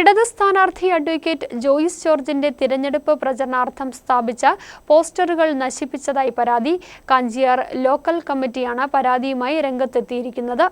ഇടത് സ്ഥാനാർത്ഥി അഡ്വക്കേറ്റ് ജോയിസ് ജോർജിന്റെ തിരഞ്ഞെടുപ്പ് പ്രചരണാർത്ഥം സ്ഥാപിച്ച പോസ്റ്ററുകൾ നശിപ്പിച്ചതായി പരാതി. കാഞ്ചിയാർ ലോക്കൽ കമ്മിറ്റിയാണ് പരാതിയുമായി രംഗത്തെത്തിയിരിക്കുന്നത്.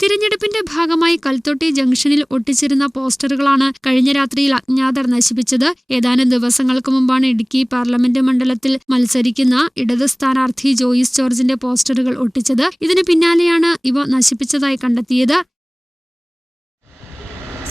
തിരഞ്ഞെടുപ്പിന്റെ ഭാഗമായി കൽത്തൊട്ടി ജംഗ്ഷനിൽ ഒട്ടിച്ചിരുന്ന പോസ്റ്ററുകളാണ് കഴിഞ്ഞ രാത്രിയിൽ അജ്ഞാതർ നശിപ്പിച്ചത്. ഏതാനും ദിവസങ്ങൾക്ക് മുമ്പാണ് ഇടുക്കി പാർലമെന്റ് മണ്ഡലത്തിൽ മത്സരിക്കുന്ന ഇടത് സ്ഥാനാർത്ഥി ജോയിസ് ജോർജിന്റെ പോസ്റ്ററുകൾ ഒട്ടിച്ചത്. ഇതിന് പിന്നാലെയാണ് ഇവ നശിപ്പിച്ചതായി കണ്ടെത്തിയത്.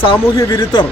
സാമൂഹ്യ വിരുദ്ധർ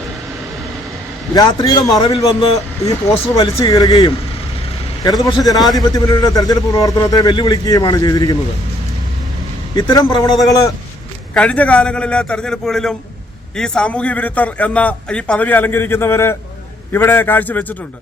രാത്രിയുടെ മറവിൽ വന്ന് ഈ പോസ്റ്റർ വലിച്ചു കീറുകയും ഇടതുപക്ഷ ജനാധിപത്യ മുന്നണിയുടെ തെരഞ്ഞെടുപ്പ് പ്രവർത്തനത്തെ വെല്ലുവിളിക്കുകയുമാണ് ചെയ്തിരിക്കുന്നത്. ഇത്തരം പ്രവണതകൾ കഴിഞ്ഞ കാലങ്ങളിലെ തെരഞ്ഞെടുപ്പുകളിലും ഈ സാമൂഹ്യ വിരുദ്ധർ എന്ന ഈ പദവി അലങ്കരിക്കുന്നവർ ഇവിടെ കാഴ്ചവെച്ചിട്ടുണ്ട്.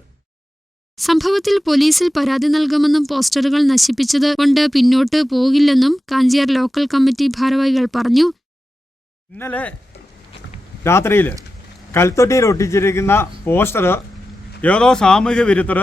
സംഭവത്തിൽ പോലീസിൽ പരാതി നൽകുമെന്നും പോസ്റ്ററുകൾ നശിപ്പിച്ചത് കൊണ്ട് പിന്നോട്ട് പോകില്ലെന്നും കാഞ്ചിയാർ ലോക്കൽ കമ്മിറ്റി ഭാരവാഹികൾ പറഞ്ഞു. ഇന്നലെ രാത്രിയിൽ കൽത്തൊട്ടിയിൽ ഒട്ടിച്ചിരിക്കുന്ന പോസ്റ്റർ ഏതോ സാമൂഹിക വിരുദ്ധർ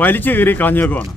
വലിച്ചു കീറി കളഞ്ഞേക്കുവാണ്.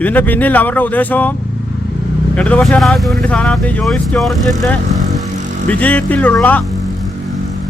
ഇതിന്റെ പിന്നിൽ അവരുടെ ഉദ്ദേശവും ഇടതുപക്ഷ ജനാധിപത്യ മുന്നണി സ്ഥാനാർത്ഥി ജോയിസ് ജോർജിന്റെ വിജയത്തിലുള്ള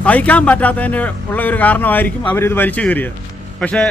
സഹിക്കാൻ പറ്റാത്തതിന് ഉള്ള ഒരു കാരണമായിരിക്കും അവരിത് വലിച്ചു കീറിയത്. പക്ഷേ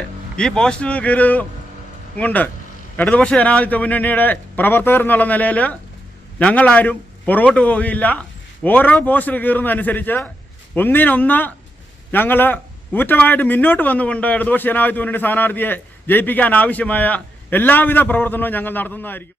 ഈ പോസ്റ്റർ കീറി കൊണ്ട് ഇടതുപക്ഷ ജനാധിപത്യ മുന്നണിയുടെ പ്രവർത്തകർ എന്നുള്ള നിലയിൽ ഞങ്ങളാരും പുറകോട്ട് പോവുകയില്ല. ഓരോ പോസ്റ്റർ കീറുന്നതനുസരിച്ച് ഒന്നിനൊന്ന് ഞങ്ങൾ ഊറ്റമായിട്ട് മുന്നോട്ട് വന്നുകൊണ്ട് ഇടതുപക്ഷ ജനാധിപത്യ മുന്നണി സ്ഥാനാർത്ഥിയെ ജയിപ്പിക്കാൻ ആവശ്യമായ എല്ലാവിധ പ്രവർത്തനവും ഞങ്ങൾ നടത്തുന്നതായിരിക്കും.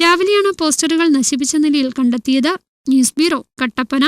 രാവിലെയാണ് പോസ്റ്ററുകൾ നശിപ്പിച്ച നിലയിൽ കണ്ടെത്തിയത്. News bureau Kattappana.